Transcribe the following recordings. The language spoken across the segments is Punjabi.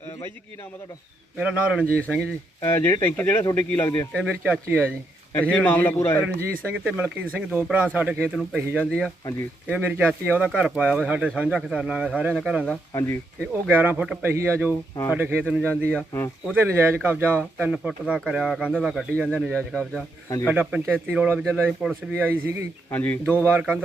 ਬਾਈ ਜੀ ਕੀ ਨਾਮ ਆ ਤੁਹਾਡਾ? ਮੇਰਾ ਨਾਮ ਰਣਜੀਤ ਸਿੰਘ ਜੀ। ਜਿਹੜੇ ਟੈਂਕੀ ਜਿਹੜੇ ਤੁਹਾਡੇ ਕੀ ਲੱਗਦੇ ਆ? ਇਹ ਮੇਰੀ ਚਾਚੀ ਹੈ ਜੀ। ਕੀ ਮਾਮਲਾ ਪੂਰਾ ਹੈ? ਰਣਜੀਤ ਸਿੰਘ ਤੇ ਮਲਕੀਤ ਸਿੰਘ ਦੋ ਭਰਾ ਸਾਡੇ ਖੇਤ ਨੂੰ ਪਹੀ ਜਾਂਦੀ ਆ। ਹਾਂਜੀ। ਇਹ ਮੇਰੀ ਚਾਚੀ ਆ ਉਹਦਾ ਘਰ ਪਾਇਆ ਵਾ ਸਾਡੇ ਸਾਂਝਾ ਖਜ਼ਾਨਾ ਹੈ ਸਾਰਿਆਂ ਦੇ ਘਰਾਂ ਦਾ। ਹਾਂਜੀ। ਤੇ ਉਹ 11 ਫੁੱਟ ਪਹੀ ਆ ਜੋ ਹਾਂ। ਸਾਡੇ ਖੇਤ ਨੂੰ ਜਾਂਦੀ ਆ। ਹਾਂ। ਉਹਤੇ ਨਜਾਇਜ਼ ਕਬਜ਼ਾ 3 ਫੁੱਟ ਦਾ ਕਰਿਆ ਕੰਧ ਦਾ ਕੱਢੀ ਜਾਂਦੇ ਨਜਾਇਜ਼ ਕਬਜ਼ਾ। ਹਾਂਜੀ। ਸਾਡਾ ਪੰਚਾਇਤੀ ਰੌਲਾ ਵੀ ਚੱਲਿਆ ਸੀ ਪੁਲਿਸ ਵੀ ਆਈ ਸੀਗੀ। ਹਾਂਜੀ। ਦੋ ਵਾਰ ਕੰਧ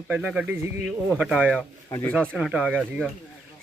ਪਹਿਲਾਂ ਕੱਢੀ ਸੀਗੀ ਉਹ ਹਟਾਇਆ। ਹਾਂਜੀ। ਪ੍ਰਸ਼ਾਸਨ ਹਟਾ ਗਿਆ ਸੀਗਾ।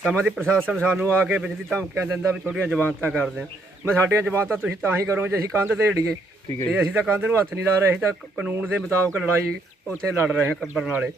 ਸਮਾਂ ਦੀ ਪ੍ਰਸ਼ਾਸਨ ਸਾਨੂੰ ਆ ਕੇ ਵਿੱਚ ਦੀ ਧਮਕੀਆਂ ਦਿੰਦਾ ਵੀ ਤੁਹਾਡੀਆਂ ਜ਼ਮਾਨਤਾਂ ਕਰਦੇ ਆ। ਮੈਂ ਸਾਡੀਆਂ ਜ਼ਮਾਨਤਾਂ ਤੁਸੀਂ ਤਾਂ ਹੀ ਕਰੋ ਜੇ ਅਸੀਂ ਕੰਧ ਤੇ ਢੀਏ। ਠੀਕ ਹੈ ਤੇ ਅਸੀਂ ਤਾਂ ਕੰਧ ਨੂੰ ਹੱਥ ਨਹੀਂ ਲਾ ਰਹੇ ਅਸੀਂ ਤਾਂ ਕਾਨੂੰਨ ਦੇ ਮੁਤਾਬਕ ਲੜਾਈ ਉੱਥੇ ਲੜ ਰਹੇ ਹਾਂ ਕੱਬਰ ਨਾਲੇ।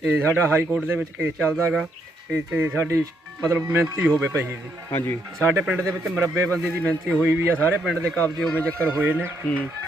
ਤੇ ਸਾਡਾ ਹਾਈ ਕੋਰਟ ਦੇ ਵਿੱਚ ਕੇਸ ਚੱਲਦਾਗਾ ਤੇ ਸਾਡੀ ਮਤਲਬ ਮਿਹਨਤੀ ਹੋਵੇ ਪਹੀ ਦੀ ਹਾਂਜੀ। ਸਾਡੇ ਪਿੰਡ ਦੇ ਵਿੱਚ ਮਰੱਬੇਬੰਦੀ ਦੀ ਮਿਹਨਤੀ ਹੋਈ ਵੀ ਆ ਸਾਰੇ ਪਿੰਡ ਦੇ ਕਬਜ਼ੇ ਉਵੇਂ ਚੱਕਰ ਹੋਏ ਨੇ।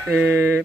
ਤੇ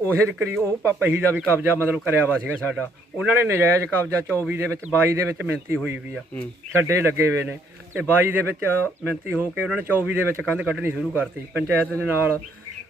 ਉਹੇ ਕਰੀ ਉਹ ਪਹੀ ਦਾ ਵੀ ਕਬਜ਼ਾ ਮਤਲਬ ਕਰਿਆ ਵਾ ਸੀਗਾ ਸਾਡਾ। ਉਹਨਾਂ ਨੇ ਨਜਾਇਜ਼ ਕਬਜ਼ਾ 24 ਦੇ ਵਿੱਚ 22 ਦੇ ਵਿੱਚ ਮਿਹਨਤੀ ਹੋਈ ਵੀ ਆ। ਛੱਡੇ ਲੱਗੇ ਹੋਏ ਨੇ। ਤੇ 22 ਦੇ ਵਿੱਚ ਮਿਹਨਤੀ ਹੋ ਕੇ ਉਹਨਾਂ ਨੇ 24 ਦੇ ਵਿੱਚ ਕੰਧ ਕੱਢਣੀ ਸ਼ੁਰੂ ਕਰਤੀ। ਪੰਚਾਇਤ ਦੇ ਨਾਲ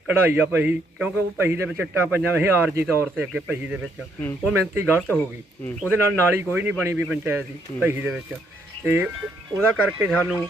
ਕਢਾਈ ਆ ਪਹੀ ਕਿਉਂਕਿ ਉਹ ਪਹੀ ਦੇ ਵਿੱਚ ਇੱਟਾਂ ਪਈਆਂ ਇਹ ਆਰਜੀ ਤੌਰ ਤੇ ਅੱਗੇ ਪਹੀ ਦੇ ਵਿੱਚ। ਉਹ ਮਿਹਨਤੀ ਗਲਤ ਹੋ ਗਈ। ਉਹਦੇ ਨਾਲ ਨਾਲੀ ਕੋਈ ਨਹੀਂ ਬਣੀ ਵੀ ਪੰਚਾਇਤ ਦੀ ਪਹੀ ਦੇ ਵਿੱਚ। ਤੇ ਉਹਦਾ ਕਰਕੇ ਸਾਨੂੰ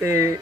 ਤੇ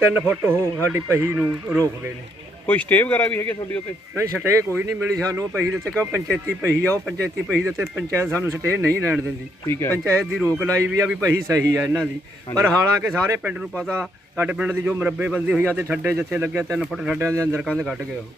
3 ਫੁੱਟ ਉਹ ਸਾਡੀ ਪਹੀ ਨੂੰ ਰੋਕ ਗਏ ਨੇ। ਕੋਈ ਸਟੇ ਵਗੈਰਾ ਵੀ ਹੈਗੇ ਤੁਹਾਡੀ ਉੱਤੇ? ਨਹੀਂ ਸਟੇ ਕੋਈ ਨਹੀਂ ਮਿਲੀ ਸਾਨੂੰ। ਪਹੀ ਦੇ ਉੱਤੇ ਕਿਉਂ ਪੰਚਾਇਤੀ ਪਹੀ ਆ ਉਹ ਪੰਚਾਇਤੀ ਪਹੀ ਦੇ ਉੱਤੇ ਪੰਚਾਇਤ ਸਾਨੂੰ ਸਟੇ ਨਹੀਂ ਲੈਣ ਦਿੰਦੀ। ਠੀਕ ਹੈ। ਪੰਚਾਇਤ ਦੀ ਰੋਕ ਲਾਈ ਵੀ ਆ ਵੀ ਪਹੀ ਸਹੀ ਆ ਇਹਨਾਂ ਦੀ। ਪਰ ਹਾਲਾਂਕਿ ਸਾਰੇ ਪਿੰਡ ਨੂੰ ਪਤਾ ਸਾਡੇ ਪਿੰਡ ਦੀ ਜੋ ਮਰੱਬੇਬੰਦੀ ਹੋਈ ਆ ਤੇ ਠੱਡੇ ਜਿੱਥੇ ਲੱਗਿਆ 3 ਫੁੱਟ ਠੱਡਿਆਂ ਦੇ ਅੰਦਰ ਕੰਧ ਕੱਢ ਗਏ ਉਹ।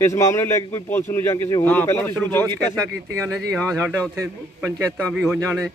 ਇਸ ਮਾਮਲੇ ਨੂੰ ਲੈ ਕੇ ਕੋਈ ਪੁਲਿਸ ਨੂੰ ਜਾਂ ਕਿਸੇ ਹੋਰ ਨੂੰ ਪਹਿਲਾਂ ਵੀ ਸੂਚਿਤ ਕੀਤਾ ਸ਼ਿਕਾਇਤਾਂ ਕੀਤੀਆਂ ਨੇ ਜੀ। ਹਾਂ ਸਾਡੇ ਉੱਥੇ ਪੰਚਾਇਤਾਂ ਵੀ ਹੋਈਆਂ ਨੇ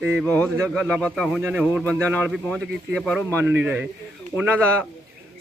ਤੇ ਬਹੁਤ ਗੱਲਾਂ ਬਾਤਾਂ ਹੋਈਆਂ ਨੇ ਹੋਰ ਬੰਦਿਆਂ ਨਾਲ ਵੀ ਪਹੁੰਚ ਕੀਤੀ ਹੈ ਪਰ ਉਹ ਮੰਨ ਨਹੀਂ ਰਹੇ। ਉਹਨਾਂ ਦਾ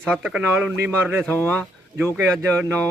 ਸੱਤ ਕਨਾਲ 19 ਮਰਲੇ ਥਾਂ ਆ ਜੋ ਕਿ ਅੱਜ 9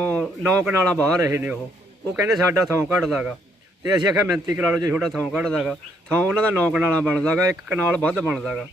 9 ਕਨਾਲਾਂ ਬਾਹਰ ਰਹੇ ਨੇ ਉਹ। ਉਹ ਕਹਿੰਦੇ ਸਾਡਾ ਥਾਂ ਘਟਦਾਗਾ ਤੇ ਅਸੀਂ ਆਖਿਆ ਮਿਹਨਤੀ ਕਰਾ ਲਓ ਜੇ ਛੋਟਾ ਥਾਂ ਘਟਦਾਗਾ ਥਾਂ ਉਹਨਾਂ ਦਾ 9 ਕਨਾਲਾਂ ਬਣਦਾਗਾ ਇੱਕ ਕਨਾਲ ਵੱਧ ਬਣਦਾਗਾ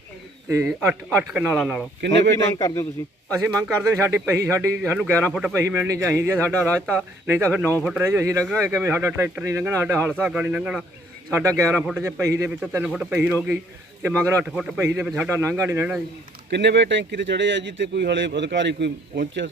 ਤੇ 8 8 ਕਨਾਲਾਂ ਨਾਲੋਂ। ਕਿੰਨੇ ਵੇ ਮੰਗ ਕਰਦੇ ਹੋ ਤੁਸੀਂ? ਅਸੀਂ ਮੰਗ ਕਰਦੇ ਸਾਡੀ ਪਹੀ ਸਾਡੀ ਸਾਨੂੰ 11 ਫੁੱਟ ਪਹੀ ਮਿਲਣੀ ਚਾਹੀਦੀ ਹੈ ਸਾਡਾ ਰਾਸਤਾ। ਨਹੀਂ ਤਾਂ ਫਿਰ 9 ਫੁੱਟ ਰਹਿ ਜੋ ਅਸੀਂ ਲੰਘਾਂਗੇ ਕਿਵੇਂ? ਸਾਡਾ ਟਰੈਕਟਰ ਨਹੀਂ ਲੰਘਣਾ ਸਾਡਾ ਹਲ ਧਾਗਾ ਨਹੀਂ ਲੰਘਣਾ। ਸਾਡਾ 11 ਫੁੱਟ ਜੇ ਪਹੀ ਦੇ ਵਿੱਚੋਂ 3 ਫੁੱਟ ਪਹੀ ਹੋ ਗਈ ਤੇ ਮਗਰ 8 ਫੁੱਟ ਪਹੀ ਦੇ ਵਿੱਚ ਸਾਡਾ ਨਾਂਗਾ ਨਹੀਂ ਰਹਿਣਾ ਜੀ। ਕਿੰਨੇ ਵੇ ਟੈਂਕੀ ਤੇ ਚੜੇ ਆ ਜੀ ਤੇ ਕੋਈ ਹਲੇ ਅਧਿਕਾਰੀ ਕੋਈ ਪਹੁੰਚਿਆ?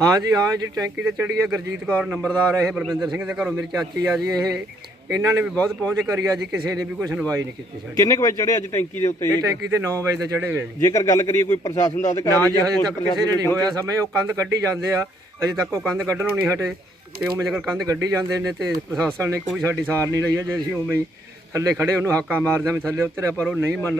ਹਾਂ ਜੀ ਹਾਂ ਜੀ ਟੈਂਕੀ ਤੇ ਚੜੀ ਹੈ ਗੁਰਜੀਤ ਕੌਰ ਨੰਬਰਦਾਰ ਹੈ ਇਹ ਬਲਵਿੰਦਰ ਸਿੰਘ ਦੇ ਘਰੋਂ ਮੇਰੀ ਚਾਚੀ ਆ ਜੀ ਇਹ। ਇਹਨਾਂ ਨੇ ਵੀ ਬਹੁਤ ਪਹੁੰਚ ਕਰੀ ਆ ਜੀ ਕਿਸੇ ਨੇ ਵੀ ਕੋਈ ਸੁਣਵਾਈ ਨਹੀਂ ਕੀਤੀ ਸਾਡੀ। ਕਿੰਨੇ ਕੁ ਵਜੇ ਚੜੇ ਅੱਜ ਟੈਂਕੀ ਦੇ ਉੱਤੇ ਇਹ? ਟੈਂਕੀ ਤੇ 9 ਵਜੇ ਦੇ ਚੜੇ ਹੋਏ ਜੀ। ਜੇਕਰ ਗੱਲ ਕਰੀਏ ਕੋਈ ਪ੍ਰਸ਼ਾਸਨ ਦਾ ਨਾ ਅਧਿਕਾਰੀ ਜੀ ਜਾਂ ਹਜੇ ਤੱਕ ਕਿਸੇ ਨੇ ਨਹੀਂ ਹੋਇਆ ਸਮੇਂ ਉਹ ਕੰਧ ਕੱਢੀ ਜਾਂਦੇ ਆ। ਅਜੇ ਤੱਕ ਉਹ ਕੰਧ ਕੱਢਣੋਂ ਨਹੀਂ ਹਟੇ ਤੇ ਉਵੇਂ ਜੇਕਰ ਕੰਧ ਕੱਢੀ ਜਾਂਦੇ ਨੇ ਤੇ ਪ੍ਰਸ਼ਾਸਨ ਨੇ ਕੋਈ ਸਾਡੀ ਸਾਰ ਨਹੀਂ ਲਈ ਹੈ ਜੇ ਅਸੀਂ ਉਵੇਂ ਹੀ ਥੱਲੇ ਖੜੇ ਉਹਨੂੰ ਹਾਕਾ ਮਾਰਦੇ ਵੀ ਥੱਲੇ ਉਤਰਿਆ ਪਰ ਉਹ ਨਹੀਂ ਮੰਨ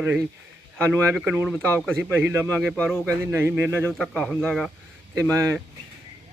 ਰਹੀ। ਸਾਨੂੰ ਐ ਵੀ ਕਾਨੂੰਨ ਮੁਤਾਬਕ ਅਸੀਂ ਪਹੀ ਲਵਾਂਗੇ ਪਰ ਉਹ ਕਹਿੰਦੀ ਨਹੀਂ ਮੇਰੇ ਨਾਲ ਜੋ ਧੱਕਾ ਹੁੰਦਾਗਾ ਤੇ ਮੈਂ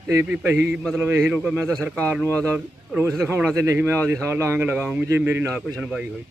ਤੇ ਵੀ ਪਹੀ ਮਤਲਬ ਇਹ ਲੋਕ, ਮੈਂ ਤਾਂ ਸਰਕਾਰ ਨੂੰ ਆਦਾ ਰੋਸ ਦਿਖਾਉਣਾ ਤੇ ਨਹੀਂ ਮੈਂ ਆਦੀ ਸਾਲ ਲਾਂਗ ਲਗਾਉਂਗੀ ਜੇ ਮੇਰੀ ਨਾ ਕੋਈ ਸੁਣਵਾਈ ਹੋਈ।